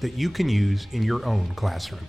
that you can use in your own classroom.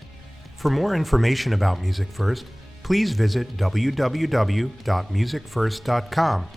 For more information about MusicFirst, please visit www.musicfirst.com.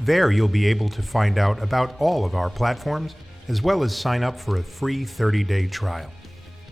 There you'll be able to find out about all of our platforms as well as sign up for a free 30 day trial.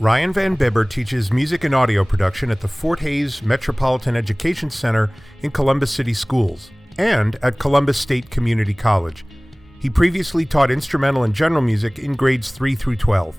Ryan Van Bibber teaches music and audio production at the Fort Hayes Metropolitan Education Center in Columbus City Schools and at Columbus State Community College. He previously taught instrumental and general music in grades 3 through 12.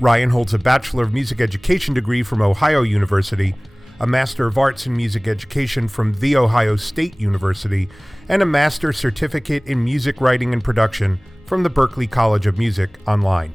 Ryan holds a Bachelor of Music Education degree from Ohio University, a Master of Arts in Music Education from The Ohio State University, and a Master Certificate in Music Writing and Production from the Berklee College of Music online.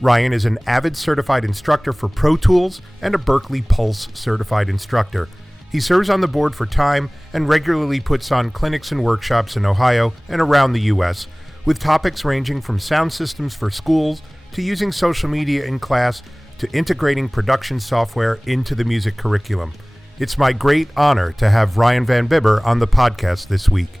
Ryan is an Avid certified instructor for Pro Tools and a Berklee Pulse certified instructor. He serves on the board for Time and regularly puts on clinics and workshops in Ohio and around the U.S., with topics ranging from sound systems for schools to using social media in class to integrating production software into the music curriculum. It's my great honor to have Ryan Van Bibber on the podcast this week.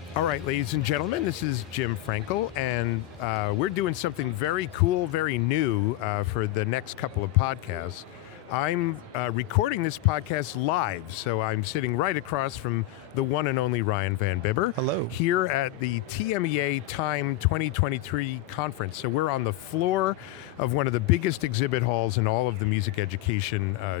All right, ladies and gentlemen, this is Jim Frankel, and uh, we're doing something very cool, very new uh, for the next couple of podcasts. I'm uh, recording this podcast live, so I'm sitting right across from the one and only Ryan Van Bibber. Hello. Here at the TMEA Time 2023 conference. So we're on the floor of one of the biggest exhibit halls in all of the music education uh,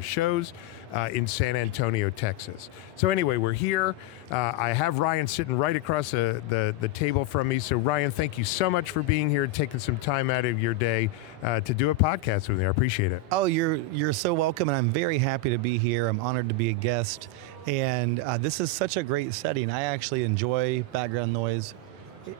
shows uh, in San Antonio, Texas. So anyway, we're here. Uh, I have Ryan sitting right across the, the, the, table from me. So Ryan, thank you so much for being here and taking some time out of your day uh, to do a podcast with me. I appreciate it. Oh, you're you're so welcome, and I'm very happy to be here. I'm honored to be a guest, and uh, this is such a great setting. I actually enjoy background noise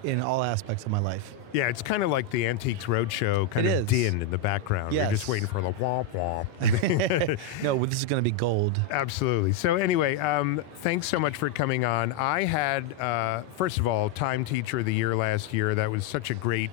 in all aspects of my life. Yeah, it's kind of like the Antiques Roadshow kind it of is. din in the background. Yes. You're just waiting for the womp womp. no, this is going to be gold. Absolutely. So, anyway, um, thanks so much for coming on. I had, uh, first of all, Time Teacher of the Year last year. That was such a great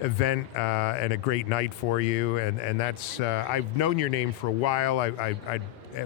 event uh, and a great night for you. And, and that's, uh, I've known your name for a while. I, I, I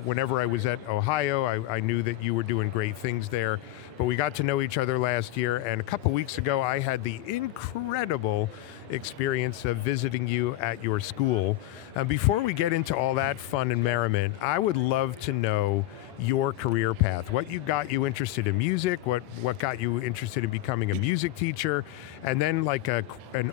whenever I was at Ohio, I, I knew that you were doing great things there. But we got to know each other last year, and a couple weeks ago, I had the incredible experience of visiting you at your school. Uh, before we get into all that fun and merriment, I would love to know your career path. What you got you interested in music? What what got you interested in becoming a music teacher? And then like a, an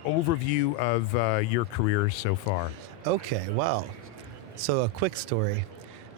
overview of uh, your career so far. Okay, wow. So a quick story.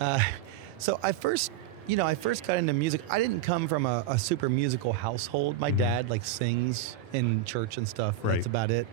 Uh, so I first you know, I first got into music. I didn't come from a, a super musical household. My mm-hmm. dad like sings in church and stuff. Right. That's about it.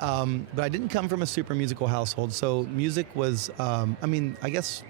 Um, but I didn't come from a super musical household. So music was, um, I mean, I guess,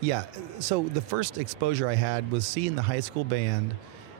yeah. So the first exposure I had was seeing the high school band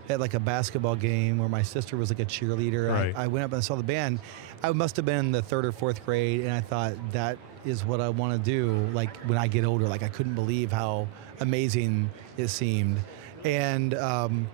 at like a basketball game where my sister was like a cheerleader. Right. I, I went up and I saw the band. I must have been in the third or fourth grade, and I thought that is what I want to do. Like when I get older, like I couldn't believe how amazing it seemed. And um,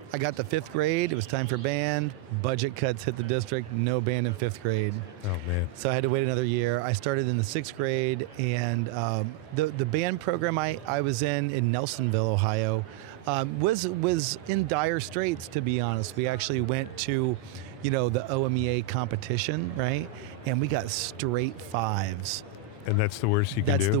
I got to fifth grade. It was time for band. Budget cuts hit the district. No band in fifth grade. Oh man! So I had to wait another year. I started in the sixth grade, and um, the the band program I, I was in in Nelsonville, Ohio, um, was was in dire straits. To be honest, we actually went to, you know, the OMEA competition, right? And we got straight fives and that's the worst you can get. that's do? the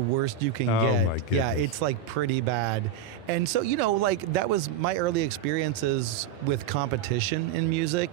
worst you can oh, get. My goodness. Yeah, it's like pretty bad. And so, you know, like that was my early experiences with competition in music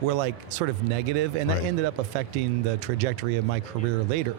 were like sort of negative, and that right. ended up affecting the trajectory of my career later.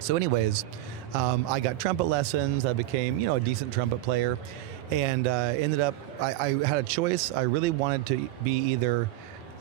So, anyways, um, I got trumpet lessons. I became, you know, a decent trumpet player, and uh, ended up. I, I had a choice. I really wanted to be either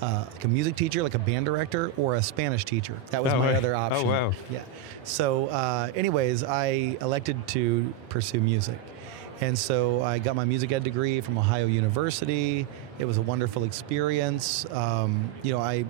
uh, like a music teacher, like a band director, or a Spanish teacher. That was oh, my right. other option. Oh wow! Yeah. So, uh, anyways, I elected to pursue music, and so I got my music ed degree from Ohio University. It was a wonderful experience. Um, you know, I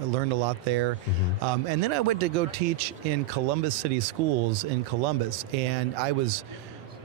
I learned a lot there. Um, and then I went to go teach in Columbus City Schools in Columbus, and I was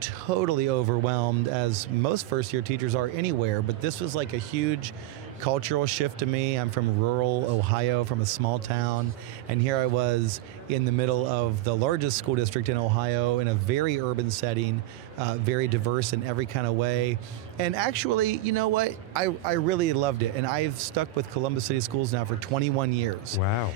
totally overwhelmed, as most first year teachers are anywhere. But this was like a huge cultural shift to me. I'm from rural Ohio, from a small town, and here I was in the middle of the largest school district in Ohio in a very urban setting, uh, very diverse in every kind of way. And actually, you know what? I, I really loved it. And I've stuck with Columbus City Schools now for 21 years. Wow.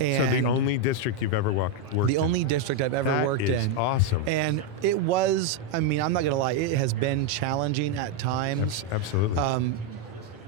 And so the only district you've ever walked, worked The in. only district I've ever That worked is in. awesome. And it was, I mean, I'm not going to lie, it has been challenging at times. Abs- absolutely. Um,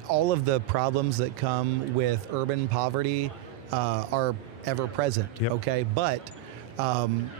all of the problems that come with urban poverty uh, are ever present. Yep. Okay, but um,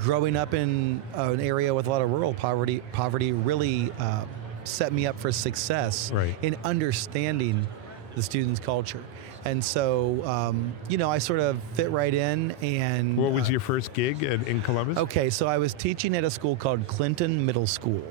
growing up in an area with a lot of rural poverty, poverty really uh, set me up for success Right. in understanding the students' culture. And so, um, you know, I sort of fit right in. And what was uh, your first gig at, in Columbus? Okay, so I was teaching at a school called Clinton Middle School.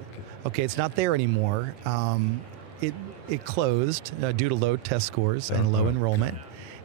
Okay, it's not there anymore. Um, it it closed uh, due to low test scores and low Uh-huh. enrollment,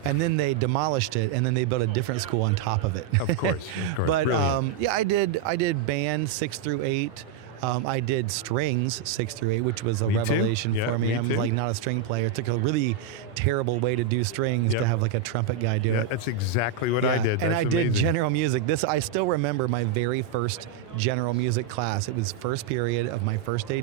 and then they demolished it, and then they built a different school on top of it. Of course, of course. but um, yeah, I did I did band six through eight. Um, I did strings six through eight, which was a Me revelation Yeah, for me. me I'm too. like not a string player. It took a really terrible way to do strings Yep. to have like a trumpet guy do yeah, it. that's exactly what I Yeah, did. And That's I did general music. This I still remember my very first general music class. It was first period of my first day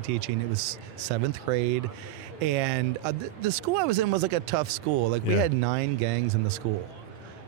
teaching. It was seventh grade, and uh, th- the school I was in was like a tough school. Like we Yeah. had nine gangs in the school.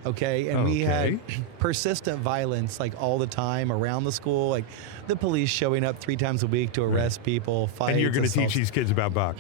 Okay, and we had persistent violence like all the time around the school, like the police showing up three times a week to arrest people, fights. And you're going to teach these kids about Bach.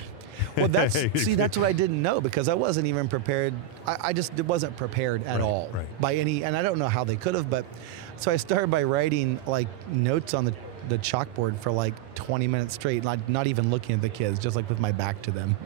Well, that's see, that's what I didn't know because I wasn't even prepared. I, I just wasn't prepared at Right, all right. by any, and I don't know how they could have. But so I started by writing like notes on the the chalkboard for like 20 minutes straight, like not even looking at the kids, just like with my back to them.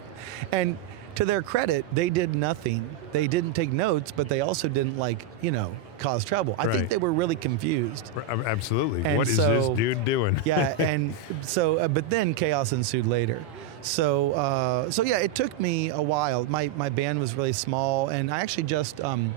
And to their credit, they did nothing. They didn't take notes, but they also didn't like you know cause trouble. I Right. think they were really confused. Absolutely. And what is so- this dude doing? yeah, and so, uh, but then chaos ensued later. So, uh, so yeah, it took me a while. My my band was really small, and I actually just, um,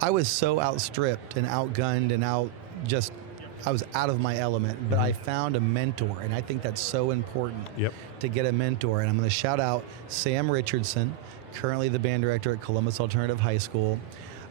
I was so outstripped and outgunned and out just. I was out of my element, but I found a mentor, and I think that's so important Yep. to get a mentor. And I'm going to shout out Sam Richardson, currently the band director at Columbus Alternative High School.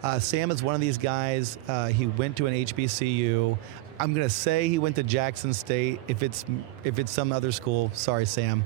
Uh, Sam is one of these guys. Uh, he went to an HBCU. I'm going to say he went to Jackson State. If it's if it's some other school, sorry, Sam,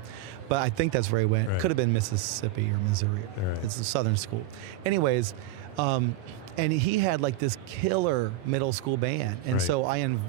but I think that's where he went. Right. Could have been Mississippi or Missouri. Right. It's a Southern school. Anyways. Um, and he had like this killer middle school band, and Right. so I inv-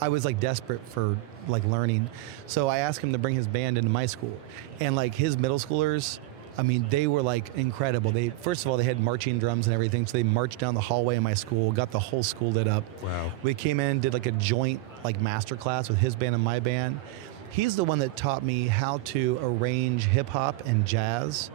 I was like desperate for like learning. So I asked him to bring his band into my school. And like his middle schoolers, I mean, they were like incredible. They first of all they had marching drums and everything. So they marched down the hallway in my school, got the whole school lit up. Wow. We came in, did like a joint like master class with his band and my band. He's the one that taught me how to arrange hip hop and jazz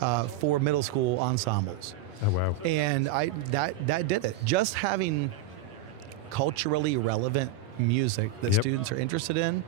uh, for middle school ensembles Oh, wow. and I that that did it. Just having culturally relevant music that Yep. students are interested in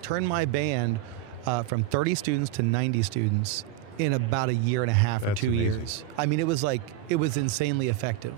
turned my band uh, from 30 students to 90 students in about a year and a half or two amazing. years. I mean, it was like it was insanely effective.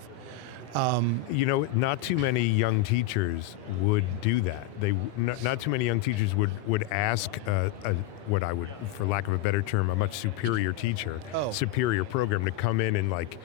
Um, You know, not too many young teachers would do that. They not, not too many young teachers would would ask uh, a, what I would, for lack of a better term, a much superior teacher, Oh. superior program to come in and like,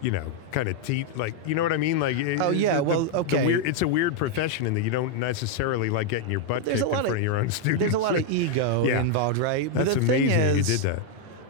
you know, kind of teach. Like, you know what I mean? Like, Oh, yeah, the- well, okay. weird, it's a weird profession in that you don't necessarily like getting your butt there's kicked in front of of your own students. there's a lot of ego Yeah. involved, right? But That's the thing amazing that is, you did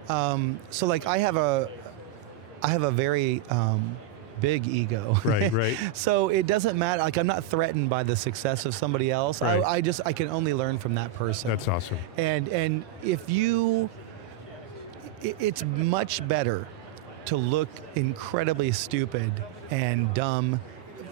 that. Um, so like I have a, I have a very um, big ego. Right, right. so it doesn't matter. Like I'm not threatened by the success of somebody else. Right. I, I just I can only learn from that person. That's awesome. and and if you, it's much better to look incredibly stupid and dumb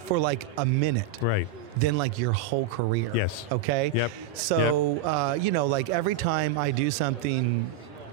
for like a minute Right. than like your whole career. Yes. Okay. Yep. So uh, you know, like every time I do something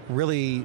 really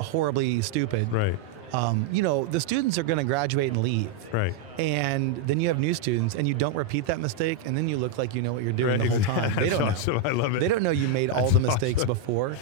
horribly stupid, Right. Um, you know, the students are going to graduate and leave. Right. And then you have new students, and you don't repeat that mistake, and then you look like you know what you're doing Right. the whole time. They don't know. awesome. I love it. They don't know you made all the mistakes awesome. before.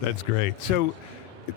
That's great. So,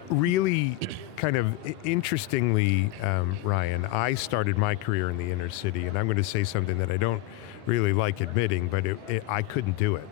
really, kind of interestingly, um, Ryan, I started my career in the inner city, and I'm going to say something that I don't really like admitting, but it, it, I couldn't do it.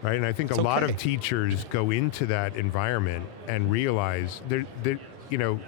Right, and I think It's a lot okay. of teachers go into that environment and realize that, that you know,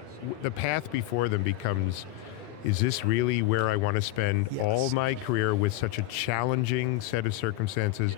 the path before them becomes, is this really where I want to spend Yes. all my career with such a challenging set of circumstances?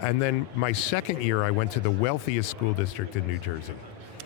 And then my second year, I went to the wealthiest school district in New Jersey.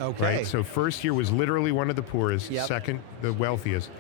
Okay. Right. So first year was literally one of the poorest. Yep. Second, the wealthiest.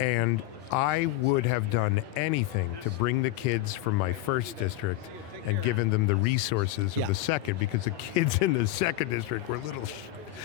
And I would have done anything to bring the kids from my first district and given them the resources Yeah. of the second because the kids in the second district were little.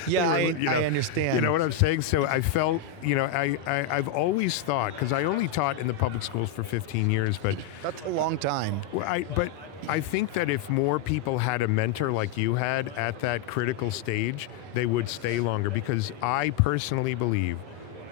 Yeah, they I- were, you I understand. You know what I'm saying? So I felt, you know, I, I I've always thought because I only taught in the public schools for 15 years, but That's a long time. well, I, but I think that if more people had a mentor like you had at that critical stage, they would stay longer because I personally believe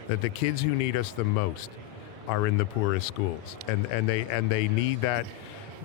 that the kids who need us the most are in the poorest schools. And, and, they, and they need that.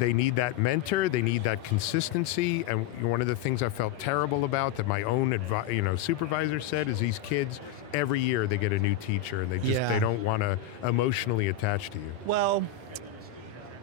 They need that mentor. They need that consistency. And one of the things I felt terrible about that my own advi- you know supervisor said is these kids every year they get a new teacher and they just Yeah. they don't want to emotionally attach to you. Well,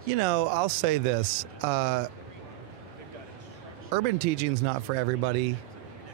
you know, I'll say this: uh, urban teaching's not for everybody.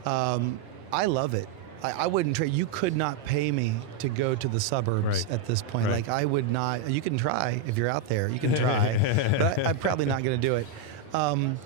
Um, I love it. I, I wouldn't trade. You could not pay me to go to the suburbs Right. at this point. Right. Like I would not. You can try if you're out there. You can try, but I, I'm probably not going to do it. Um,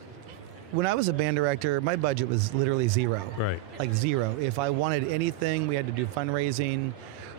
when I was a band director, my budget was literally zero. Right. Like zero. If I wanted anything, we had to do fundraising.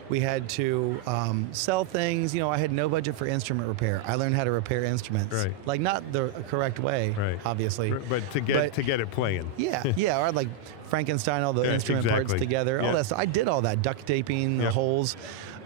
We had to um, sell things. You know, I had no budget for instrument repair. I learned how to repair instruments. Right. Like not the correct way, Right. obviously. But to get But- to get it playing. Yeah, yeah. Or like Frankenstein all the Yeah, instrument parts exactly. together. All that stuff. I did all that duct taping, the Yeah. holes.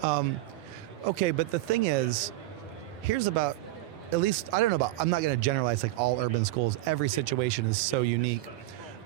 Um, okay, but the thing is, here's about at least I don't know about. I'm not going to generalize like all urban schools. Every situation is so unique.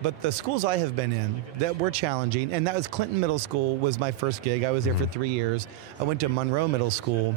But the schools I have been in that were challenging, and that was Clinton Middle School was my first gig. I was there for three years. I went to Monroe Middle School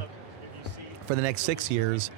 for the next six years,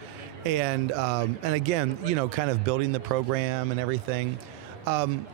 and um, and again, you know, kind of building the program and everything. Um,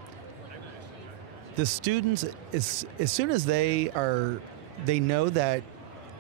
the students, as, as soon as they are, they know that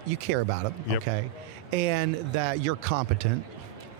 you care about them, Yep. okay, and that you're competent,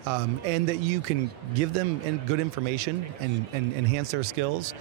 um, and that you can give them in good information and, and enhance their skills.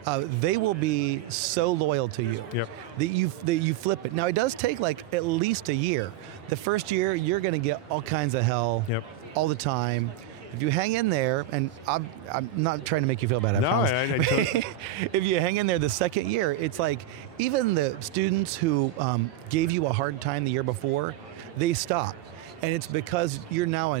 Uh, they will be so loyal to you Yep. that you that you flip it. Now it does take like at least a year. The first year you're going to get all kinds of hell Yep. all the time. If you hang in there, and I'm, I'm not trying to make you feel bad. I No, promise. I- I tot- if you hang in there the second year, it's like even the students who um, gave you a hard time the year before, they stop, and it's because you're now a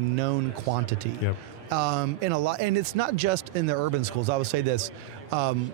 known quantity. Yep. Um, in a lot, and it's not just in the urban schools. I would say this. Um,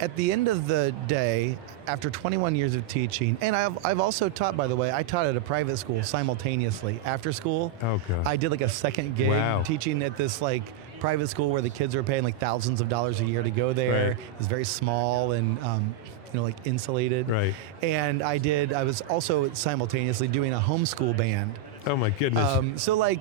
at the end of the day, after 21 years of teaching, and I've, I've also taught, by the way, I taught at a private school simultaneously after school. Oh, God. I did like a second gig Wow. teaching at this like private school where the kids are paying like thousands of dollars a year to go there. Right. It's very small and um, you know like insulated. Right. And I did. I was also simultaneously doing a homeschool band. Oh my goodness. Um, so like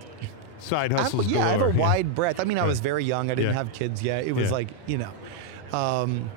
Side I have, hustles yeah, I have a galore. wide breadth. I mean, I was very young. I didn't Yeah. have kids yet. It was Yeah. like, you know. Um,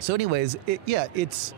so, anyways, it, yeah, it's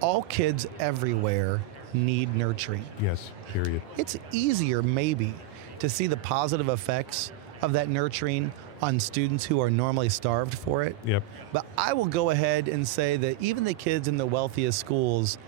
all kids everywhere need nurturing. Yes. Period. It's easier, maybe, to see the positive effects of that nurturing on students who are normally starved for it. Yep. But I will go ahead and say that even the kids in the wealthiest schools,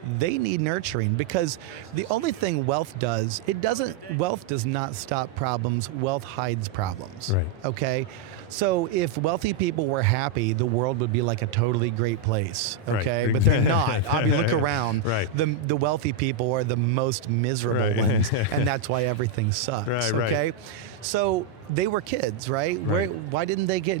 they need nurturing because the only thing wealth does, it doesn't, wealth does not stop problems, wealth hides problems. Right. Okay? So if wealthy people were happy, the world would be like a totally great place. Right. Okay? But they're not. I mean, look around. Right. The, the wealthy people are the most miserable Right. ones, and that's why everything sucks. Right, right. okay? So they were kids, right? Where, Right. why didn't they get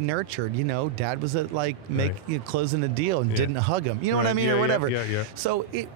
nurtured? You know, dad was at like make Right. you know, closing a deal and Yeah. didn't hug him. You know what I mean, Yeah, or whatever. yeah, yeah. So it,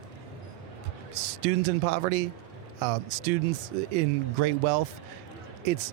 students in poverty, uh, students in great wealth, it's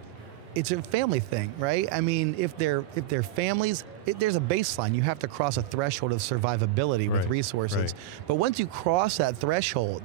it's a family thing, right? I mean, if they're if they're families, it, there's a baseline. You have to cross a threshold of survivability with Right, resources. right. But once you cross that threshold,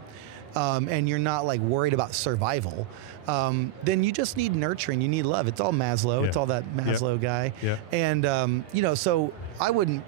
um, and you're not like worried about survival, um, then you just need nurturing. You need love. It's all Maslow. It's all that Yep. Maslow guy. Yeah. And um, you know, so I wouldn't.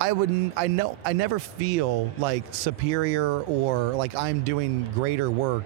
I wouldn't. I know. I never feel like superior or like I'm doing greater work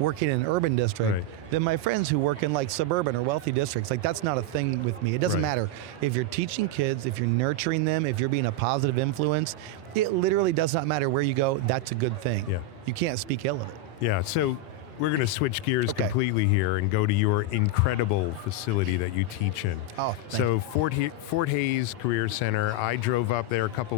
working in an urban district Right. than my friends who work in like suburban or wealthy districts. Like that's not a thing with me. It doesn't Right. matter if you're teaching kids, if you're nurturing them, if you're being a positive influence. It literally does not matter where you go. That's a good thing. Yeah. You can't speak ill of it. Yeah, so we're going to switch gears Okay. completely here and go to your incredible facility that you teach in. Oh, thank so Fort Ha- Fort Hayes Career Center. I drove up there a couple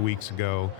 weeks ago,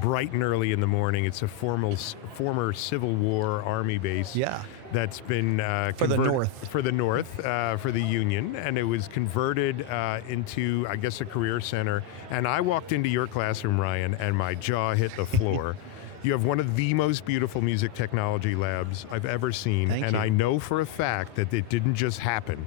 bright and early in the morning. It's a formal former Civil War Army base. Yeah. That's been uh, For the North. for the North uh, for the Union, and it was converted uh, into, I guess, a career center. And I walked into your classroom, Ryan, and my jaw hit the floor. you have one of the most beautiful music technology labs I've ever seen, Thank and you. I know for a fact that it didn't just happen.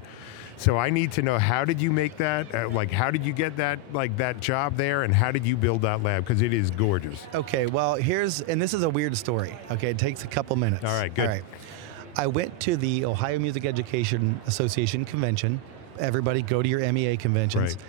So I need to know how did you make that? Uh, like, how did you get that like that job there, and how did you build that lab? Because it is gorgeous. Okay, well, here's, and this is a weird story. Okay, it takes a couple minutes. All right, good. All right. I went to the Ohio Music Education Association convention. Everybody go to your MEA conventions. Right.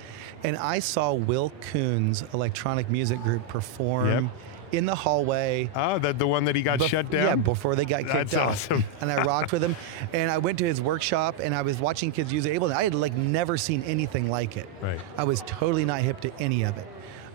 And I saw Will Kuhn's electronic music group perform Yep. In the hallway. Oh, that the one that he got bef- shut down. Yeah, before they got kicked That's out. awesome. and I rocked with him. And I went to his workshop and I was watching kids use Ableton. I had like never seen anything like it. Right. I was totally not hip to any of it.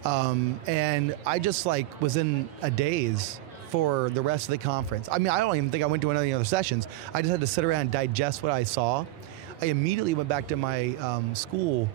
Um, and I just like was in a daze for the rest of the conference. I mean, I don't even think I went to any other sessions. I just had to sit around and digest what I saw. I immediately went back to my um, school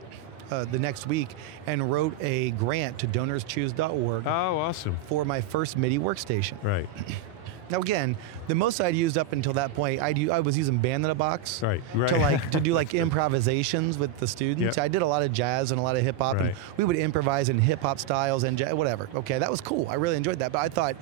uh, the next week and wrote a grant to donorschoose.org oh, awesome. for my first MIDI workstation. Right. Now again, the most I'd used up until that point, I'd, I was using Band in a Box Right, right. to like to do like improvisations with the students. Yep. I did a lot of jazz and a lot of hip hop, Right. and we would improvise in hip hop styles and jazz, whatever. Okay, that was cool. I really enjoyed that. But I thought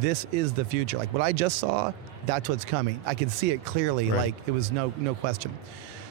this is the future. Like what I just saw, that's what's coming. I could see it clearly. Right. Like it was no no question.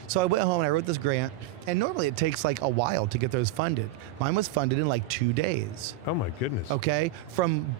So I went home and I wrote this grant, and normally it takes like a while to get those funded. Mine was funded in like two days Oh my goodness. okay, from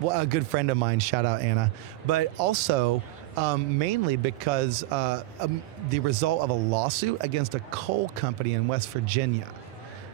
well, a good friend of mine, shout out Anna, but also um, mainly because uh, um, the result of a lawsuit against a coal company in West Virginia.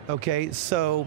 Okay, so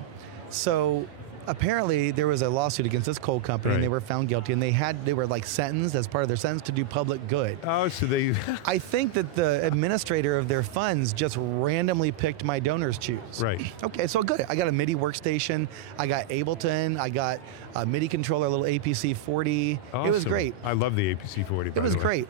so apparently there was a lawsuit against this coal company and they were found guilty and they had they were like sentenced as part of their sentence to do public good. Oh, so they. I think that the administrator of their funds just randomly picked my donors choose. Right. Okay, so good. I got a MIDI workstation. I got Ableton. I got a MIDI controller, a little APC 40. It was great. I love the APC 40. It was great.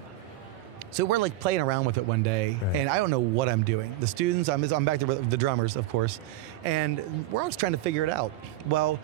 So we're like playing around with it one day, Right. and I don't know what I'm doing. The students, I'm, I'm back there with the drummers, of course, and we're all just trying to figure it out. Well,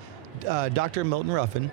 uh, Dr. Milton Ruffin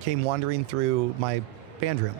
came wandering through my band room.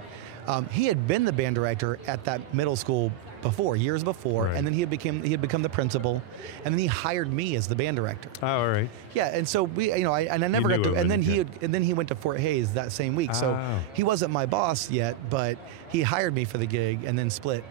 Um, he had been the band director at that middle school before, years before, Right. and then he had become he had become the principal, and then he hired me as the band director. Oh, all right. Yeah, and so we, you know, I, and I never got to, and then he, had, and then he went to Fort Hayes that same week. So Oh. he wasn't my boss yet, but he hired me for the gig and then split.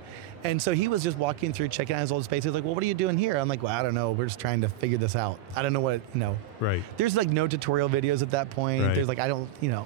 And so he was just walking through, checking out his old space. He's like, "Well, what are you doing here?" I'm like, "Well, I don't know. We're just trying to figure this out. I don't know what, you know." Right. There's like no tutorial videos at that point. Right. There's like I don't, you know,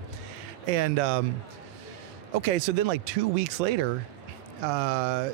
and um, okay. So then like two weeks later, uh,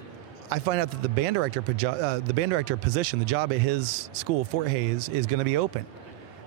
I find out that the band director, uh, the band director position, the job at his school, Fort Hayes, is going to be open,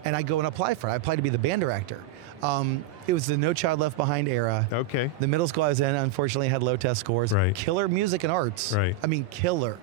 and I go and apply for it. I apply to be the band director. Um, it was the No Child Left Behind era. Okay. The middle school I was in, unfortunately, had low test scores. Right. Killer music and arts. Right. I mean, killer,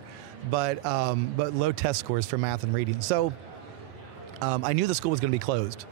but um, but low test scores for math and reading. So um, I knew the school was going to be closed.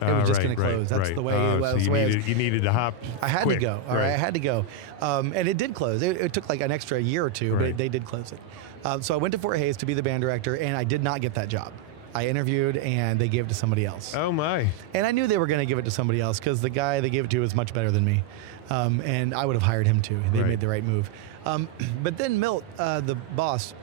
It was Ah, just right, going to right, close. That's right. the way. Oh, it, so you was- needed, you needed to hop. I had quick. to go. All right. I had to go, um, and it did close. It, it took like an extra year or two, Right. but they did close it. Um, so I went to Fort Hayes to be the band director, and I did not get that job. I interviewed, and they gave it to somebody else. Oh my. And I knew they were going to give it to somebody else because the guy they gave it to was much better than me, um, and I would have hired him too. They Right. made the right move. Um, but then Milt, uh, the boss,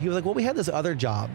he was like, "Well, we had this other job."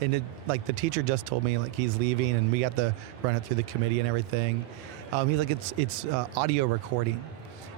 And it, like the teacher just told me like he's leaving and we got to run it through the committee and everything. Um, he's like it's it's uh, audio recording.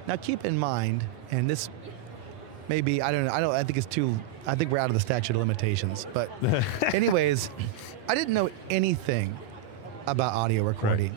Now keep in mind, and this maybe I don't know. I don't. I think it's too. I think we're out of the statute of limitations. But anyways, I didn't know anything about audio recording.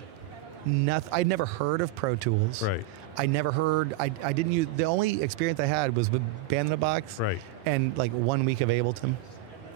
Nothing. I'd never heard of Pro Tools. Right. I never heard. I, I didn't use. The only experience I had was with Band in a Box. Right. And like one week of Ableton.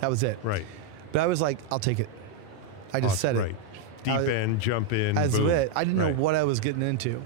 That was it. Right. But I was like, I'll take it. I just said it. Right. deep I end, jump in. That's boom. it. I didn't Right. know what I was getting into.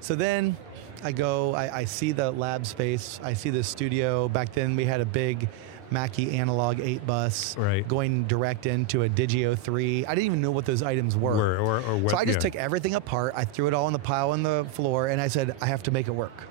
So then I go, I, I see the lab space, I see the studio. Back then we had a big Mackie analog 8 bus Right. going direct into a Digi 003. I didn't even know what those items were. Were, or, or what, so I just yeah. took everything apart. I threw it all in the pile on the floor, and I said, I have to make it work.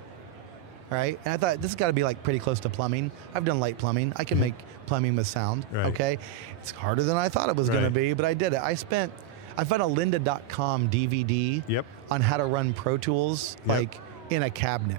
Right. And I thought this has got to be like pretty close to plumbing. I've done light plumbing. I can make plumbing with sound. Mm-hmm. Right. Okay. It's harder than I thought it was going to be, but I did it. I spent, I found a lynda.com DVD Yep. on how to run Pro Tools Yep. like in a cabinet.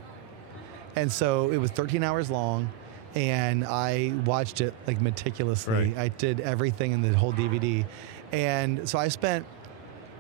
And so it was 13 hours long and I watched it like meticulously. Right. I did everything in the whole DVD. And so I spent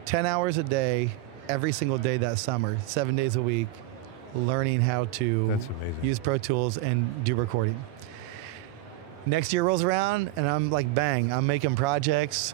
10 hours a day every single day that summer, 7 days a week learning how to use Pro Tools and do recording. Next year rolls around and I'm like bang, I'm making projects.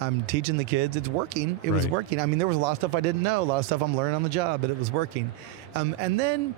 I'm teaching the kids. It's working. It was working. I mean, there was a lot of stuff I didn't know, a lot of stuff I'm learning on the job, but it was working. Um, and then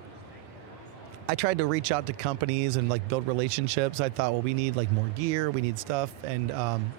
I tried to reach out to companies and like build relationships. I thought, well, we need like more gear, we need stuff, and um,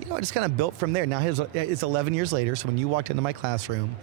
you know, I just kind of built from there. Now it's 11 years later, so when you walked into my classroom,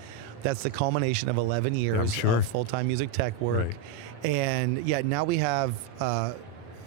that's the culmination of 11 years sure. of full-time music tech work. Right. And yeah, now we have uh,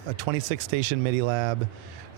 a 26 station MIDI lab.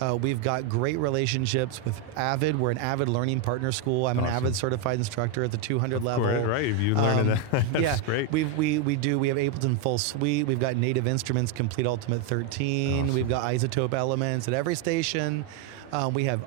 Uh, we've got great relationships with Avid. We're an Avid Learning Partner School. I'm an Avid certified instructor at the 200 level. Right, right. If you learn Um, that, that's yeah, great. We we we do. We have Ableton Full Suite. We've got Native Instruments Complete Ultimate 13. Awesome. We've got iZotope Elements at every station. Um, we have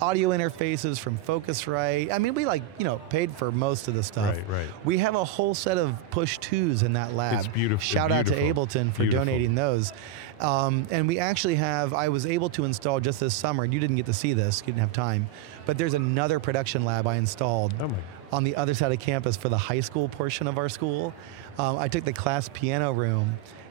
audio interfaces from Focusrite. I mean, we like you know paid for most of the stuff. Right, right. We have a whole set of push twos in that lab. It's beautiful- Shout out to. Ableton for Beautiful. donating those. Um, and we actually have. I was able to install just this summer, and you didn't get to see this. You didn't have time. But there's another production lab I installed Oh my. on the other side of campus for the high school portion of our school. Um, I took the class piano room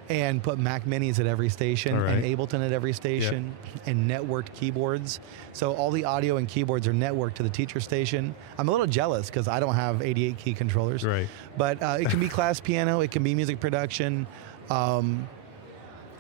and put Mac Minis at every station All and. Ableton at every station and networked keyboards. So all the audio and keyboards are networked to the teacher station. I'm a little jealous because I don't have 88 key controllers. Right. But uh, it can be class piano, it can be music production. Um,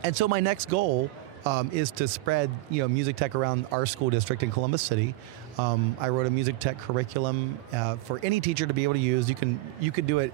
and so my next goal um, is to spread you know music tech around our school district in Columbus City. Um, I wrote a music tech curriculum uh, for any teacher to be able to use. You can you could do it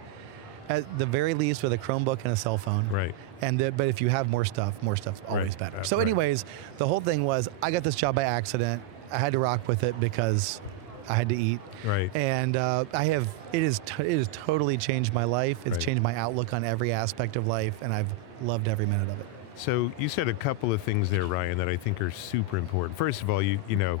at the very least with a Chromebook and a cell phone. Right. And the, but if you have more stuff, more stuff's always Right. better. So, right. anyways, the whole thing was I got this job by accident. I had to rock with it because I had to eat. Right. And uh, I have it is t- it has totally changed my life. It's Right. changed my outlook on every aspect of life, and I've loved every minute of it. So you said a couple of things there, Ryan, that I think are super important. First of all, you you know,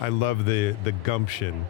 I love the the gumption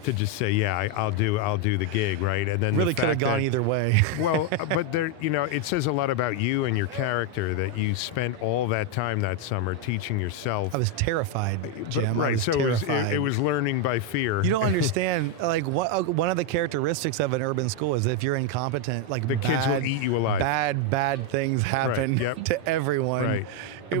to just say, yeah, I, I'll do I'll do the gig, right? And then the Really could have gone that- either way. well, uh, but there, you know, it says a lot about you and your character that you spent all that time that summer teaching yourself. I was terrified, Jim. I right. so it was, it, it was learning by fear. You don't understand. like what, uh, one of the characteristics of an urban school is if you're incompetent, like The kids will eat you alive. Bad, bad things happen yep. to everyone. Right. It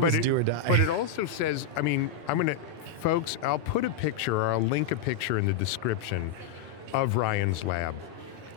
But was do or die. But it also says, I mean, I'm going to, folks, I'll put a picture or I'll link a picture in the description of Ryan's lab.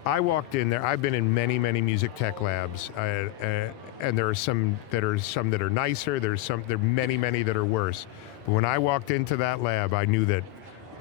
I walked in there. I've been in many, many music tech labs, uh, uh, and there are some that are some that are nicer. There's some. There are many, many that are worse. But when I walked into that lab, I knew that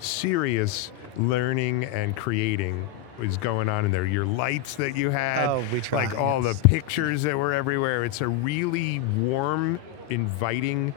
serious learning and creating was going on in there. Your lights that you had, Oh, we like all the pictures that were everywhere. It's a really warm, inviting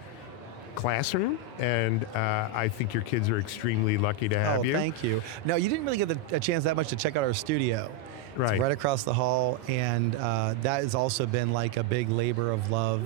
classroom, and uh, I think your kids are extremely lucky to have oh, you. thank you. No, you didn't really get the, a chance that much to check out our studio. Right. It's right across the hall, and uh, that has also been like a big labor of love.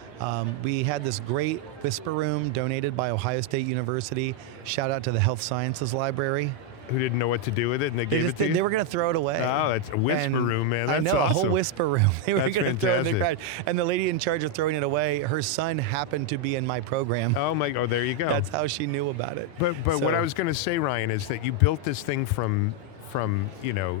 Um, we had this great whisper room donated by Ohio State University. Shout out to the Health Sciences Library. Who didn't know what to do with it, and they, They gave just it to they, you. they were going to throw it away. Oh, that's a whisper And room, man. I That's know a whole whisper room. They were going to throw it in the crowd, and the lady in charge of throwing it away, her son happened to be in my program. oh my! Oh, there you go. That's how she knew about it. But but what I was going to say, Ryan, is that you built this thing from from you know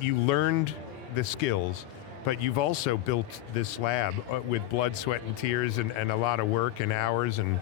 you learned the skills, but you've also built this lab uh, with blood, sweat, and tears, and, and a lot of work and hours and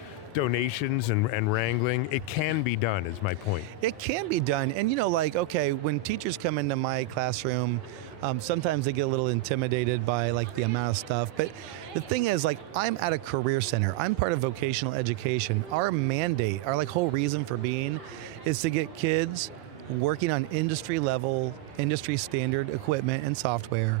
donations and, and wrangling. It can be done. Is my point. It can be done. And you know, like, okay, when teachers come into my classroom, um, sometimes they get a little intimidated by like the amount of stuff. But the thing is, like, I'm at a career center. I'm part of vocational education. Our mandate, our like whole reason for being, is to get kids working on industry level, industry standard equipment and software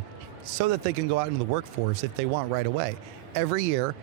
so that they can go out into the workforce if they want right away. Every year,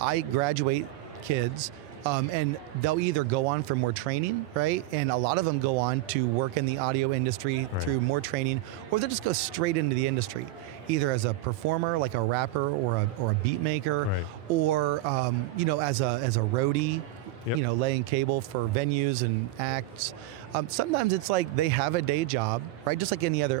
I graduate kids. Um, and they'll either go on for more training, right? And a lot of them go on to work in the audio industry Right. through more training, or they'll just go straight into the industry, either as a performer, like a rapper or a, or a beat maker, Right. or um, you know, as a as a roadie, Yep. you know, laying cable for venues and acts. Um, sometimes it's like they have a day job, right? Just like any other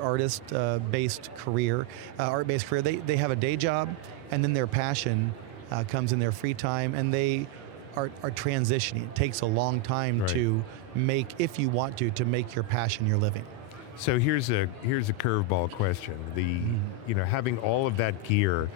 artist-based career, uh, art-based career, they they have a day job, and then their passion uh, comes in their free time, and they are, are transitioning. It takes a long time Right. to make, if you want to, to make your passion your living. So here's a here's a curveball question. The Mm-hmm. you know having all of that gear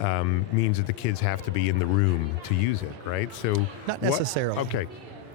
um, means that the kids have to be in the room to use it, right? So Not what- necessarily. okay,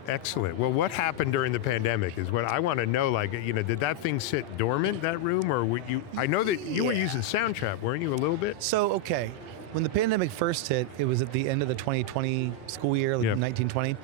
excellent. Well, what happened during the pandemic is what I want to know. Like you know, did that thing sit dormant that room, or were you? I know that you were Yeah. using Soundtrap, weren't you? A little bit. So, okay, when the pandemic first hit, it was at the end of the 2020 school year, like Yep. 1920.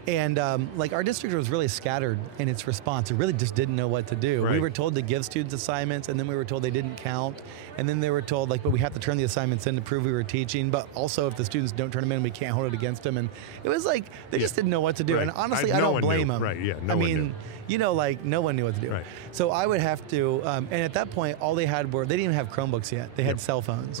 And um, like our district was really scattered in its response. It really just didn't know what to do. We were told to give students assignments, and then we were told they didn't count. And then they were told, like, but we have to turn the assignments in to prove we were teaching. But also, if the students don't turn them in, we can't hold it against them. And it was like, they just didn't know what to do. Right. And honestly, I- I, no don't blame knew. them. Right, yeah, no I mean, you know, like, no one knew what to do. Right. So I would have to, um, and at that point, all they had were, they didn't even have Chromebooks yet. They had Yep. cell phones.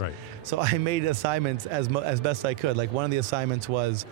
Right. So I made assignments as mo- as best I could. Like one of the assignments was,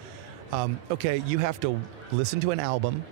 um, okay, you have to listen to an album,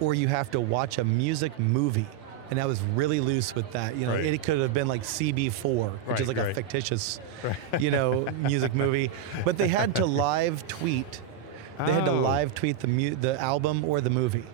or you have to watch a music movie. And I was really loose with that. You know, Right. it could have been like CB4, which Right, is like a right. fictitious, you know, music movie. But they had to live tweet. They had to Oh. live tweet the mu- the album or the movie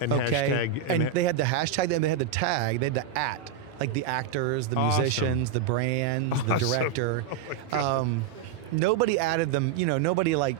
And okay. hashtag and ha- they had the hashtag them, they had the tag, they had the at, like the actors, the Awesome. musicians, the brands, the director. Oh um, nobody added them, you know, nobody like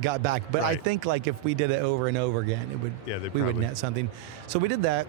got back. But I think like if we did it over and over again, it would Yeah, we would net something. So we did that.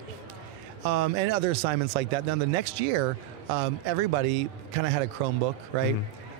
Um, and other assignments like that. Now the next year, um, everybody kind of had a Chromebook, right?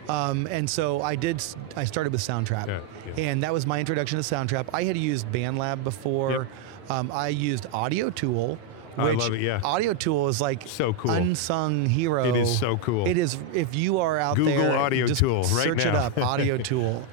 Um, and so I did. I started with Soundtrap, Mm-hmm. Yeah, yeah. and that was my introduction to Soundtrap. I had used BandLab before. Um, I used Audio Tool. Oh, I Which love it, yeah. Audio Tool is like So cool. unsung hero. It is so cool. It is. If you are out Google there, Audio just Tool right search it up. Audio Tool.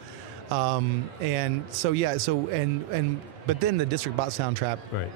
Um, and so yeah. So and and but then the district bought Soundtrap, right.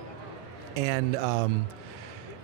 and um,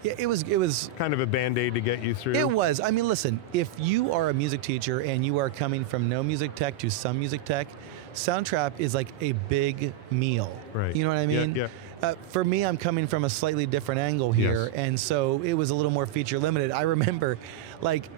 yeah, it was it was Kind of a band aid to get you through. it was. I mean, listen, if you are a music teacher and you are coming from no music tech to some music tech, Soundtrap is like a big meal. Right. You know what I Yeah, mean? yeah. Uh, for me, I'm coming from a slightly different angle here, Yes. and so it was a little more feature limited. I remember, like,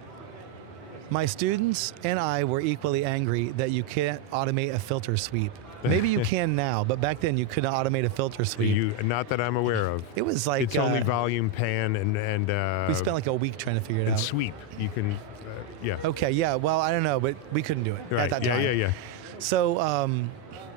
my students and I were equally angry that you can't automate a filter sweep. Maybe you can now, but back then you couldn't automate a filter sweep. You, not that I'm aware of. it was like it's only uh, volume, pan, and and uh, we spent like a week trying to figure it and out. sweep. You can, uh, yeah. Okay, yeah. Well, I don't know, but we couldn't do it right. at that yeah, time. yeah, yeah. So, um,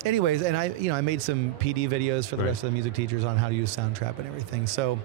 anyways, and I, you know, I made some PD videos for the Right. rest of the music teachers on how to use Soundtrap and everything. So,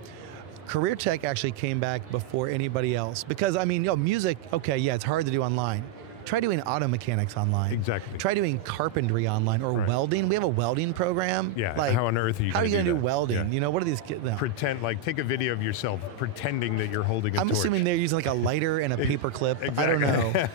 Career Tech actually came back before anybody else because I mean, you know, music. Okay, yeah, it's hard to do online. Try doing auto mechanics online. Exactly. Try doing carpentry online or Right. welding. We have a welding program. Yeah, Like, how on earth are you How are you do gonna do, welding? Yeah. You know, what are these kids? No. Pretend like take a video of yourself pretending that you're holding a I'm torch. assuming they're using like a lighter and a paper clip. I don't know.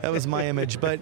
That was my image. But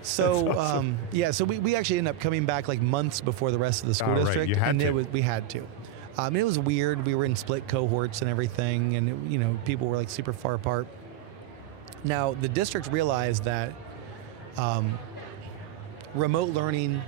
so awesome. um, yeah, so we, we actually ended up coming back like months before the rest of the school Oh, right. district, You had and to. it was we had to. Um, it was weird. We were in split cohorts and everything, and it, you know people were like super far apart. Now the district realized that um, remote learning.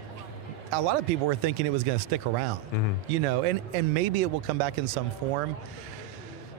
A lot of people were thinking it was going to stick around, Mm-hmm. you know, and and maybe it will come back in some form.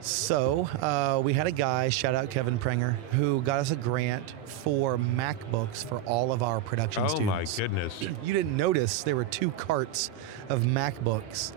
So uh, we had a guy, shout out Kevin Prenger, who got us a grant for MacBooks for all of our production oh my goodness. You didn't notice there were two carts of MacBooks,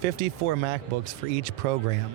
54 MacBooks for each program.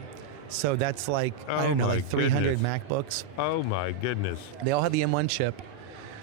So that's like I Oh don't know, like 300 goodness. MacBooks. Oh my goodness. They all had the M1 chip.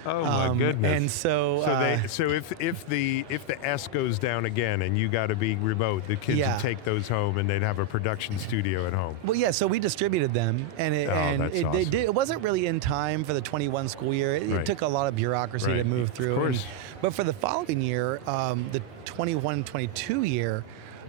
Oh my Um, goodness. And so, So uh, they, so if if the if the S goes down again and you got to be remote, the kids Yeah. would take those home and they'd have a production studio at home. Well, yeah. So we distributed them, and it, Oh, and it, awesome. did, it wasn't really in time for the 21 school year. It, it took a lot of bureaucracy to Right. move Of through. course. And- but for the following year, um, the 21-22 year,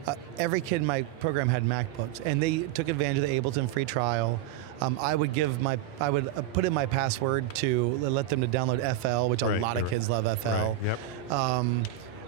uh, every kid in my program had MacBooks, and they took advantage of the Ableton free trial. Um, I would give my, I would uh, put in my password to let them to download FL, which a lot of right. kids love FL. Right, yep. Um,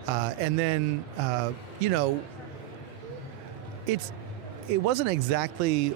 uh, and then, uh, you know, it's it wasn't exactly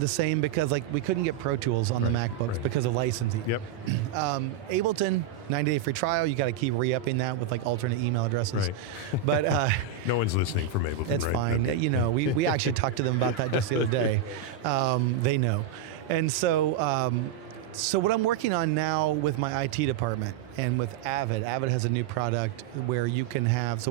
the same because like we couldn't get Pro Tools on the MacBooks right. because of licensing. Yep. Um, Ableton, 90 day free trial. You got to keep re-upping that with like alternate email addresses. Right. But uh, No one's listening from Ableton, that's right? fine. Okay. You know, we, we actually talked to them about that just the other day. Um, they know. And so, um, so what I'm working on now with my IT department and with Avid, Avid has a new product where you can have, so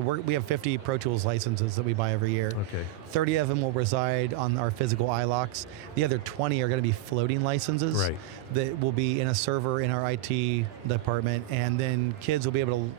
we're, we have 50 Pro Tools licenses that we buy every year. Okay. 30 of them will reside on our physical iLoks. The other 20 are going to be floating licenses Right. that will be in a server in our IT department, and then kids will be able to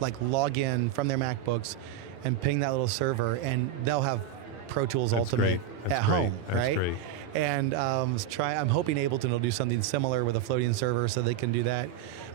like log in from their MacBooks and ping that little server, and they'll have Pro Tools That's Ultimate great. That's at great. home, That's right? great. And um, try. I'm hoping Ableton will do something similar with a floating server, so they can do that.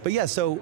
But yeah, so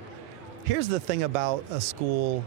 here's the thing about a school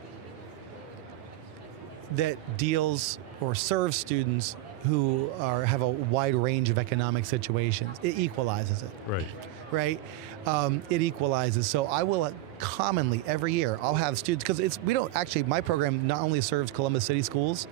that deals or serves students who are have a wide range of economic situations. It equalizes it Right. right? Um, it equalizes. So I will commonly every year I'll have students because it's we don't actually my program not only serves Columbus City schools,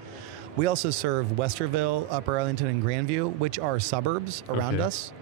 we also serve Westerville, Upper Arlington, and Grandview, which are suburbs around Okay. us.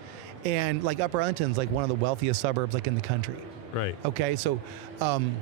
And like Upper Arlington's like one of the wealthiest suburbs like in the country. Right. Okay, so um,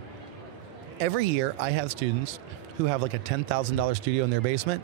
every year I have students who have like a ten thousand dollar studio in their basement,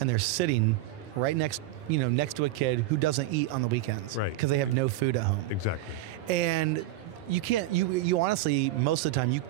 and they're sitting right next, you know, next to a kid who doesn't eat on the weekends, Right. Because they have no food at home, Exactly. and you can't, you you honestly most of the time you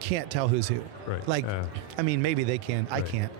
can't tell who's who, Right. Like, Uh, I mean, maybe they can, I can't.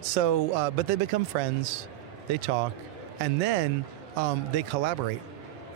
So, uh, but they become friends, they talk, and then um, they collaborate.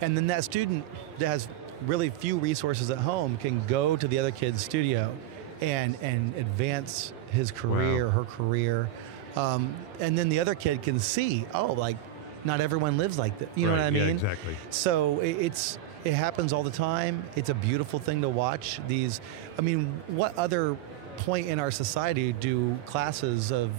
And then that student that has really few resources at home can go to the other kid's studio and, and advance his career, Wow. her career. Um, and then the other kid can see, oh, like, not everyone lives like that. You know what I mean? Yeah, exactly. So it- it's it happens all the time. It's a beautiful thing to watch. These, I mean, what other point in our society do classes of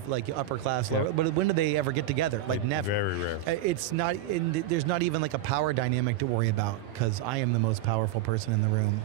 like upper class, lower, but when do they ever get together? Like never. Very rare. Uh, It's not. There's not even like a power dynamic to worry about because I am the most powerful person in the room.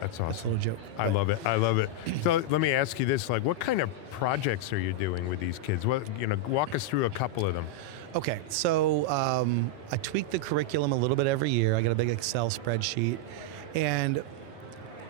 That's That's a awesome. little joke. I but- love it. I love it. So let me ask you this: like, what kind of projects are you doing with these kids? What you know, walk us through a couple of them. Okay, so um, I tweak the curriculum a little bit every year. I got a big Excel spreadsheet. And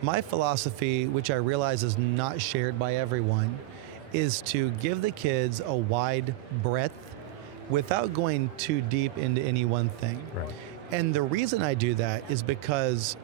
my philosophy, which I realize is not shared by everyone, is to give the kids a wide breadth without going too deep into any one thing. Right. And the reason I do that is because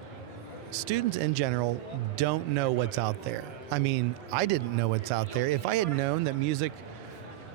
students in general don't know what's out there. I mean, I didn't know what's out there. If I had known that music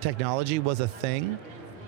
technology was a thing,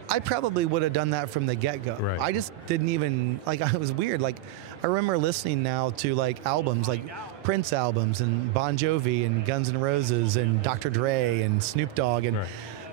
I probably would have done that from the get go. Right. I just didn't even, like, I was weird. Like, I remember listening now to like albums, like Prince albums and Bon Jovi and Guns N' Roses and Dr. Dre and Snoop Dogg. And Right.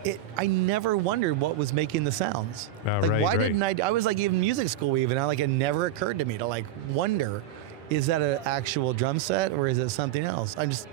it, I never wondered what was making the sounds. Ah, like, right, why right. didn't I? I was like even music school even. I like it never occurred to me to like wonder, is that an actual drum set or is it something else? I'm just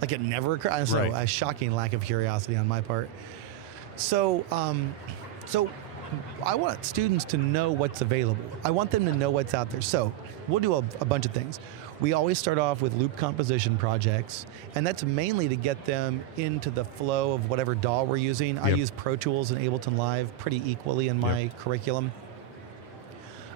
like it never occurred. So Right. a shocking lack of curiosity on my part. So, um, so I want students to know what's available. I want them to know what's out there. So we'll do a, a bunch of things. We always start off with loop composition projects, and that's mainly to get them into the flow of whatever DAW we're using. I use Pro Tools and Ableton Live pretty equally in my curriculum.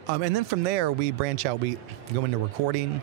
Um, and then from there, we branch out. We go into recording,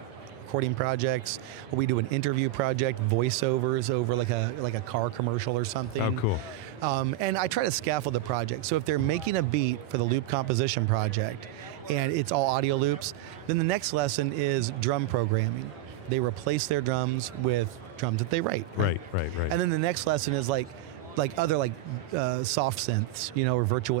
recording projects. We do an interview project, voiceovers over like a like a car commercial or something. Oh, cool. Um, and I try to scaffold the project. So if they're making a beat for the loop composition project, and it's all audio loops, then the next lesson is drum programming. They replace their drums with drums that they write. Right. Right. Right. And then the next lesson is like like other like uh, soft synths, you know, or virtual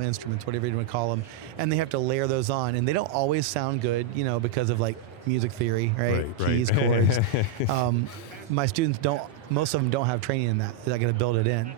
instruments, whatever you want to call them, and they have to layer those on, and they don't always sound good, you know, because of like music theory, right? Right, right. Keys, chords. um, my students don't. Most of them don't have training in that. They're not going to build it in,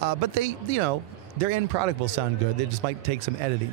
uh, but they, you know, their end product will sound good. They just might take some editing.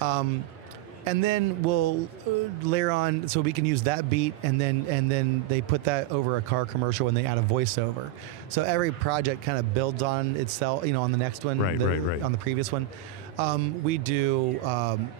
Um, and then we'll uh, layer on so we can use that beat and then and then they put that over a car commercial and they add a voiceover so every project kind of builds on itself you know on the next one Right, the- right, right. on the previous one um, we do um,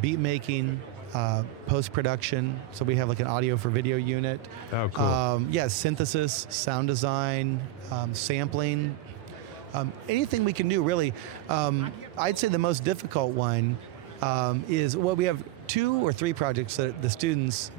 beat making uh, post production so we have like an audio for video unit Oh, cool. um, yeah synthesis sound design um, sampling um, anything we can do really um, i'd say the most difficult one um, is well we have two or three projects that the students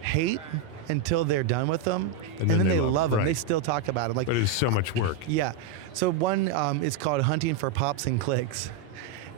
hate until they're done with them and, then, they, love them right. they still talk about it like but it's so much work. yeah. So one um, is called Hunting for Pops and Clicks.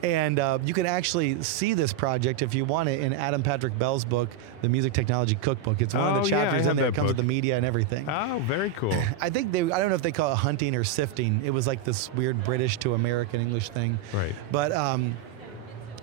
And uh, you can actually see this project if you want it in Adam Patrick Bell's book, The Music Technology Cookbook. It's one Oh, of the chapters have in there. that It comes with the media and everything. Oh, very cool. I think they, I don't know if they call it hunting or sifting. It was like this weird British to American English thing. Right. But um,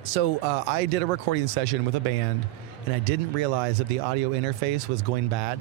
so uh, I did a recording session with a band, and I didn't realize that the audio interface was going bad.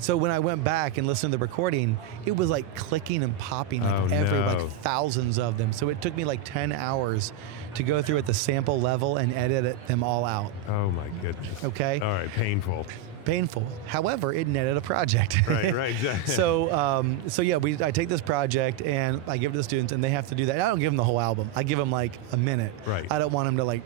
So when I went back and listened to the recording, it was like clicking and popping like Oh, every no. like thousands of them. So it took me like 10 hours to go through at the sample level and edit it, them all out. Oh my goodness. Okay. All right, painful. Painful. However, it netted a project. Right, right, exactly. so, um, so yeah, we I take this project and I give it to the students, and they have to do that. I don't give them the whole album. I give them like a minute. Right. I don't want them to like,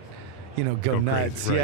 you know, go, Go nuts. crazy,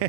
Yeah.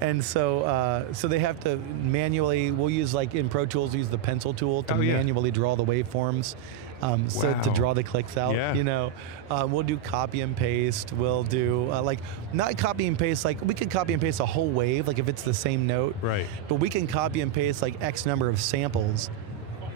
and so, uh, so they have to manually. We'll use like in Pro Tools, we use the pencil tool to Oh, yeah. manually draw the waveforms. Um, so to draw the clicks out, Yeah. you know, um, we'll do copy and paste. We'll do uh, like not copy and paste. Like we could copy and paste a whole wave, like if it's the same note, Right. but we can copy and paste like X number of samples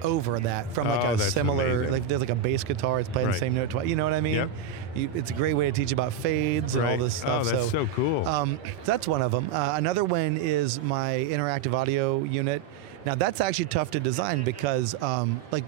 over that from like Oh, a similar, amazing. like there's like a bass guitar, it's playing Right. the same note twice. You know what I mean? Yep. You, it's a great way to teach about fades and all this stuff. Oh, that's so cool. Um, that's one of them. Uh, another one is my interactive audio unit. Now that's actually tough to design because um, like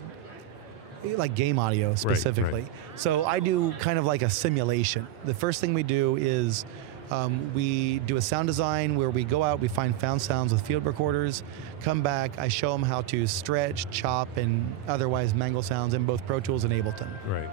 like game audio specifically. So I do kind of like a simulation. The first thing we do is um, we do a sound design where we go out, we find found sounds with field recorders, come back, I show them how to stretch, chop, and otherwise mangle sounds in both Pro Tools and Ableton. Right.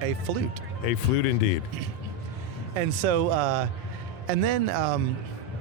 A flute. A flute indeed. And so, uh, and then um,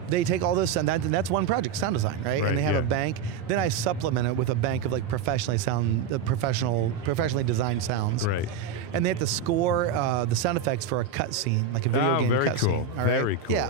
they take all those, and that, and that's one project, sound design, right? Right, and they have yeah. a bank. Then I supplement it with a bank of like professionally sound, uh, professional, professionally designed sounds. Right. And they have to score uh, the sound effects for a cut scene, like a video Oh, game very cut cool. scene. all Very cool. Yeah.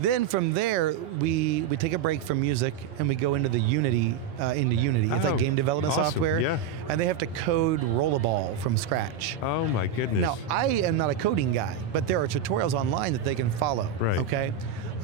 Then from there, we we take a break from music and we go into the Unity, uh, into Unity. It's Oh, like game development awesome. software. Yeah. And they have to code Roll-a-Ball from scratch. Oh my goodness. Now, I am not a coding guy, but there are tutorials online that they can follow. Right. Okay.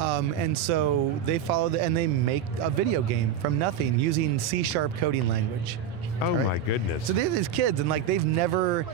Um, and so they follow the, and they make a video game from nothing using C sharp coding language. oh right. my goodness. So they're these kids, and like they've never,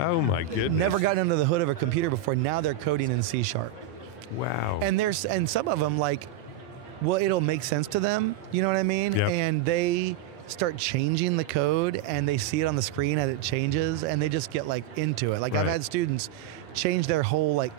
oh my goodness. never gotten under the hood of a computer before. Now they're coding in C sharp, Wow. and there's and some of them like, well, it'll make sense to them. You know what I mean? Yep. And they start changing the code, and they see it on the screen as it changes, and they just get like into it. Like I've had students change their whole like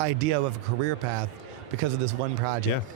idea of a career path because of this one project.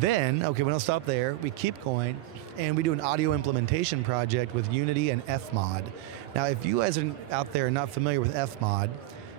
Then, okay, we don't stop there. We keep going, and we do an audio implementation project with Unity and Fmod. Now, if you guys are out there not familiar with Fmod,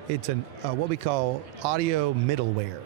it's an uh, what we call audio middleware.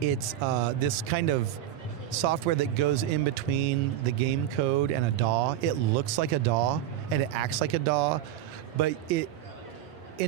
It's uh, this kind of software that goes in between the game code and a DAW. It looks like a DAW and it acts like a DAW, but it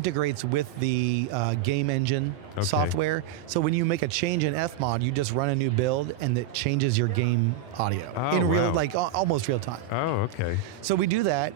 integrates with the uh, game engine Okay. software. So when you make a change in Fmod, you just run a new build and it changes your game audio Oh, in real, wow. like al- almost real time. oh, okay. So we do that.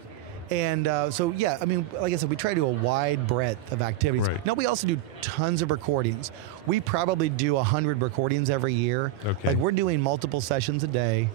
And uh, so, yeah, I mean, like I said, we try to do a wide breadth of activities. Right. Now, we also do tons of recordings. We probably do 100 recordings every year. Okay. Like, we're doing multiple sessions a day.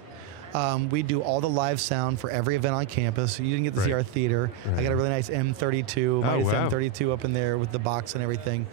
Um, we do all the live sound for every event on campus. You didn't get to see our theater. I got a really nice M32, Midas wow. M32 up in there with the box and everything.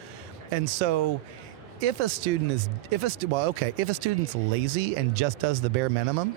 And so, if a student is, if a stu- well, okay, if a student's lazy and just does the bare minimum,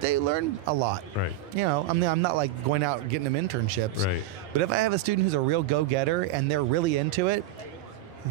they learn a lot. Right. You know, I mean, I'm not like going out and getting them internships. Right. But if I have a student who's a real go-getter and they're really into it,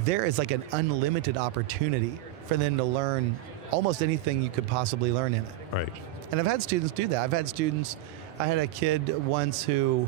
there is like an unlimited opportunity for them to learn almost anything you could possibly learn in it. Right. And I've had students do that. I've had students. I had a kid once who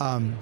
um,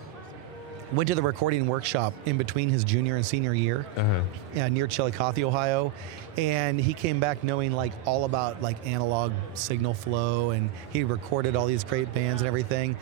went to the recording workshop in between his junior and senior year Uh-huh. uh, near Chillicothe, Ohio, and he came back knowing like all about like analog signal flow, and he recorded all these great bands and everything.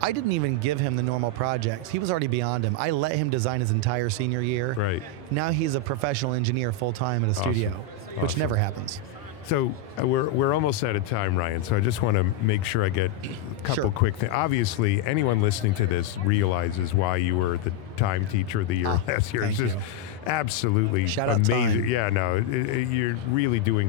I didn't even give him the normal projects. He was already beyond him. I let him design his entire senior year. Right. Now he's a professional engineer full time at a studio, which Awesome. never happens. So uh, we're, we're almost out of TI:ME, Ryan. So I just want to make sure I get a couple Sure. quick things. Obviously, anyone listening to this realizes why you were the time teacher of the year Ah, last year. It's thank just you. absolutely Shout out amazing. Time. Yeah, no, it- it- you're really doing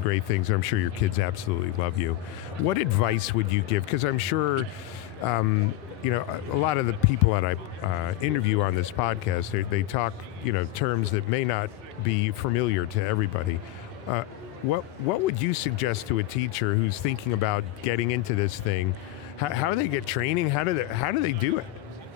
great things. I'm sure your kids absolutely love you. What advice would you give? Because I'm sure. Um, you know, a- a lot of the people that I uh, interview on this podcast, they, they talk, you know, terms that may not be familiar to everybody. Uh, what what would you suggest to a teacher who's thinking about getting into this thing? How, how do they get training? How do they how do they do it?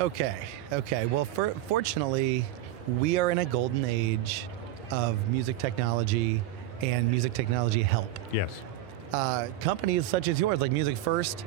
Okay, okay. Well, for, fortunately, we are in a golden age of music technology and music technology help. Yes. uh, companies such as yours, like MusicFirst,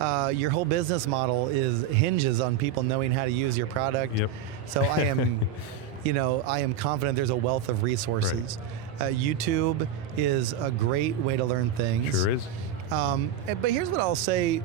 uh, your whole business model is hinges on people knowing how to use your product. Yep. So I am, you know, I am confident there's a wealth of resources. Uh, YouTube is a great way to learn things. Sure is. Um, but here's what I'll say. You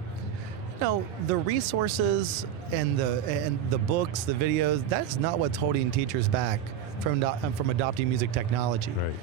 know, the resources and the and the books, the videos, that's not what's holding teachers back from from adopting music technology. Right.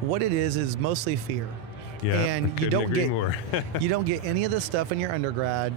What it is is mostly fear. Yeah, and you don't get you don't get any of this stuff in your undergrad.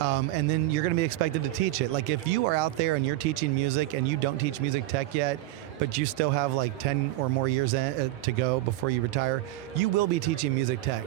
Um, and then you're going to be expected to teach it. Like if you are out there and you're teaching music and you don't teach music tech yet, but you still have like 10 or more years in, uh, to go before you retire, you will be teaching music tech.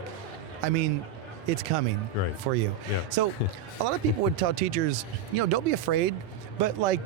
I mean, it's coming Right. for you. Yeah. So a lot of people would tell teachers, you know, don't be afraid, but like,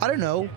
I don't know,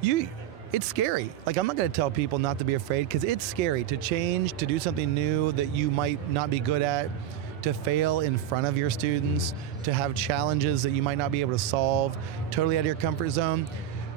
you it's scary like i'm not going to tell people not to be afraid because it's scary to change to do something new that you might not be good at to fail in front of your students to have challenges that you might not be able to solve totally out of your comfort zone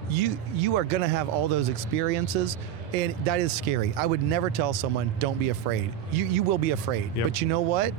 you you are going to have all those experiences and that is scary. I would never tell someone don't be afraid. You you will be afraid. Yep. but you know what?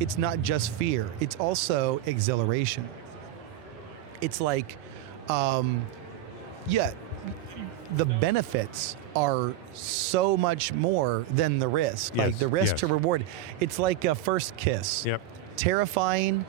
It's not just fear. It's also exhilaration. It's like um, yeah, the benefits are so much more than the risk. like the risk yes. to reward. It's like a first kiss. Yep. Terrifying,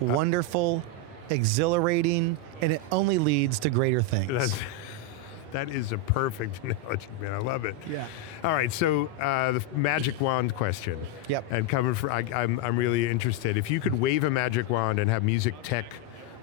wonderful, exhilarating, and it only leads to greater things. That's, that is a perfect analogy, man. I love it. Yeah. All right, so uh, the magic wand question. Yep. And coming from, I, I'm, I'm really interested. If you could wave a magic wand and have music tech,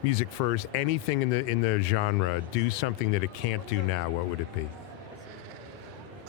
MusicFirst, anything in the in the genre, do something that it can't do now, what would it be?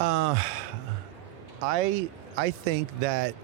I I think that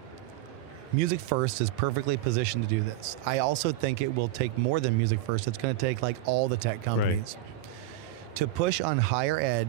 MusicFirst is perfectly positioned to do this. I also think it will take more than MusicFirst. It's going to take like all the tech companies to push on higher ed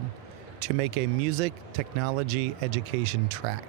to make a music technology education track.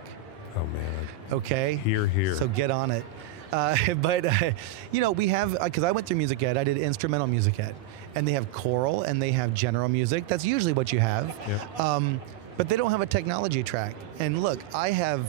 Oh man, Okay. here, here. So get on it. Uh, but uh, you know, we have because I went through music ed. I did instrumental music ed, and they have choral and they have general music. That's usually what you have. Yep. Um, but they don't have a technology track. And look, I have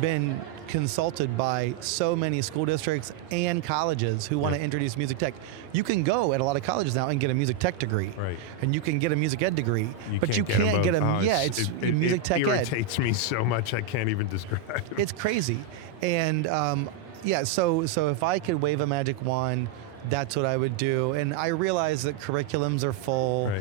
been consulted by so many school districts and colleges who want to introduce music tech. You can go at a lot of colleges now and get a music tech degree, Right. And you can get a music ed degree, You but you get can't get a. Oh, yeah. It's, it, it- music it tech ed irritates me so much I can't even describe. it. it's crazy and um, yeah so so if i could wave a magic wand that's what i would do and i realize that curriculums are full Right.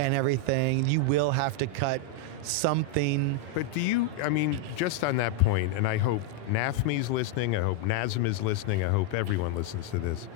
and everything you will have to cut something But do you, I mean, just on that point, and I hope NAFME's listening, I hope NASM is listening, I hope everyone listens to this.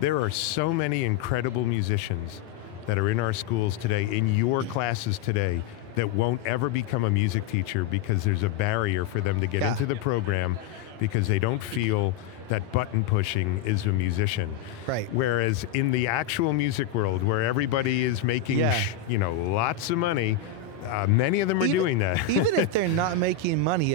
There are so many incredible musicians that are in our schools today, in your classes today, that won't ever become a music teacher because there's a barrier for them to get Yeah. into the program because they don't feel that button pushing is a musician. Right. Whereas in the actual music world, where everybody is making, Yeah. sh- you know, lots of money, uh, many of them are even, doing that. even if they're not making money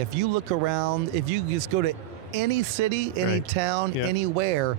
if you look around if you just go to any city any Right. town Yeah. anywhere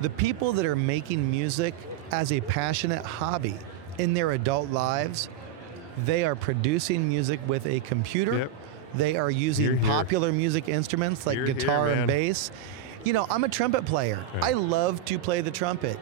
the people that are making music as a passionate hobby in their adult lives they are producing music with a computer Yep. they are using popular music instruments like hear, guitar man. and bass you know i'm a trumpet player Right. i love to play the trumpet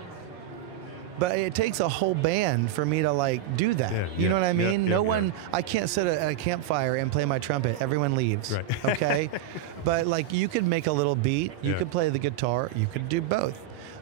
but it takes a whole band for me to like do that. Yeah, you yeah, know what I mean? yeah, no yeah. one. I can't sit at a campfire and play my trumpet. Everyone leaves. Right. Okay. but like you could make a little beat. You Yeah. could play the guitar. You could do both.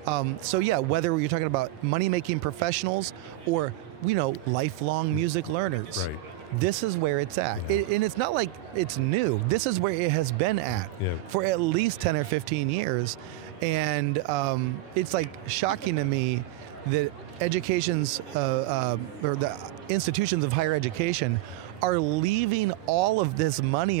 Um, so yeah, whether you're talking about money making professionals or you know lifelong music learners. Right. This is where it's at. It, and it's not like it's new. This is where it has been at Yeah. for at least 10 or 15 years. And um, it's like shocking to me that education's, uh, uh, or the institutions of higher education are leaving all of this money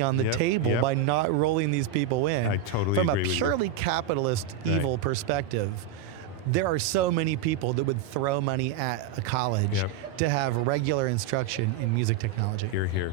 on the Yep, table yep. by not rolling these people in. I totally From agree a with you. purely capitalist, Right. evil perspective, there are so many people that would throw money at a college Yep. to have regular instruction in music technology. Here, here.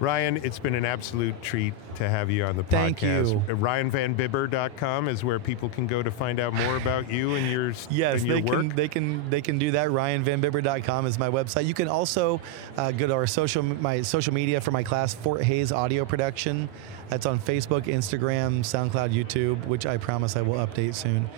Ryan, it's been an absolute treat to have you on the Thank podcast. you. Uh, RyanVanBibber.com is where people can go to find out more about you and your Yes, and your they work. can. They can. They can do that. RyanVanBibber.com is my website. You can also uh, go to our social, my social media for my class, Fort Hayes Audio Production. That's on Facebook, Instagram, SoundCloud, YouTube, which I promise I will update soon.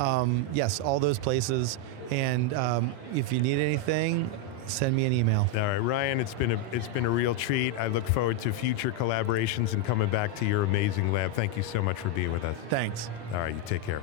Um, yes, all those places. And um, if you need anything, send me an email. All right, Ryan, it's been a it's been a real treat. I look forward to future collaborations and coming back to your amazing lab. Thank you so much for being with us. Thanks. All right, you take care.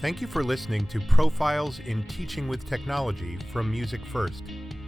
Thank you for listening to Profiles in Teaching with Technology from MusicFirst.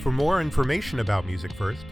For more information about MusicFirst,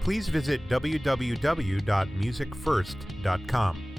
please visit www.musicfirst.com.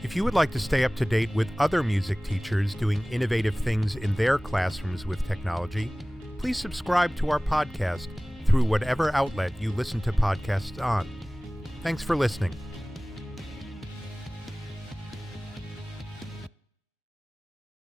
If you would like to stay up to date with other music teachers doing innovative things in their classrooms with technology, please subscribe to our podcast through whatever outlet you listen to podcasts on. Thanks for listening.